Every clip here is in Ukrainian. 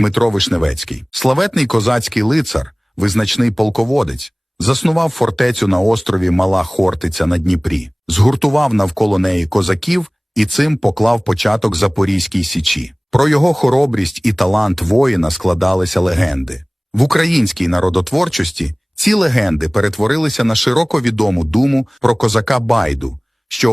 Дмитро Вишневецький, славетний козацький лицар, визначний полководець, заснував фортецю на острові Мала Хортиця на Дніпрі, згуртував навколо неї козаків і цим поклав початок Запорізькій січі. Про його хоробрість і талант воїна складалися легенди. В українській народотворчості ці легенди перетворилися на широко відому думу про козака Байду, що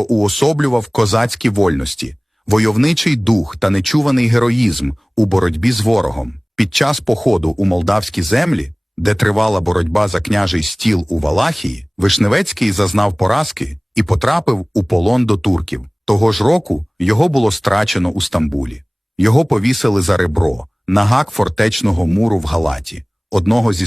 уособлював козацькі вольності, войовничий дух та нечуваний героїзм у боротьбі з ворогом. Під час походу у молдавські землі, де тривала боротьба за княжий стіл у Валахії, Вишневецький зазнав поразки і потрапив у полон до турків. Того ж року його було страчено у Стамбулі. Його повісили за ребро на гак фортечного муру в Галаті, одного зі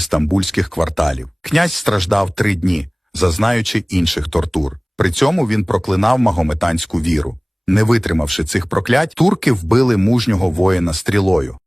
стамбульських кварталів. Князь страждав три дні, зазнаючи інших тортур. При цьому він проклинав магометанську віру. Не витримавши цих проклять, турки вбили мужнього воїна стрілою,